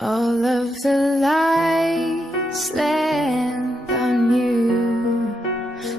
of the lights land on you,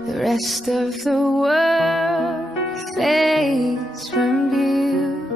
the rest of the world fades from view,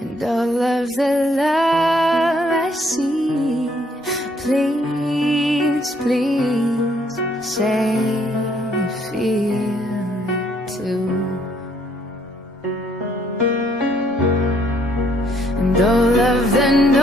and all of the love I see, please, please say you feel it too. And all of the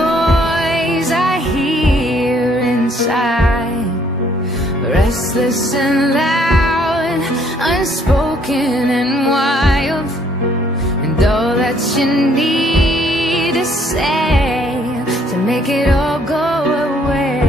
restless and loud, unspoken and wild, and all that you need to say to make it all go away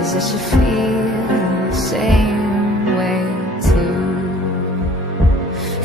is that you feel the same way too.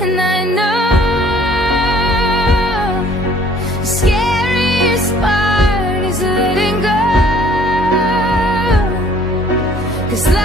And I know the scariest part is letting. Cause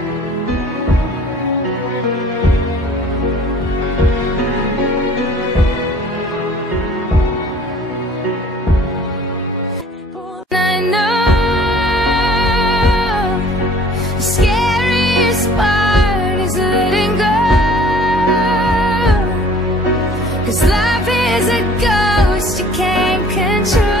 is a ghost you can't control.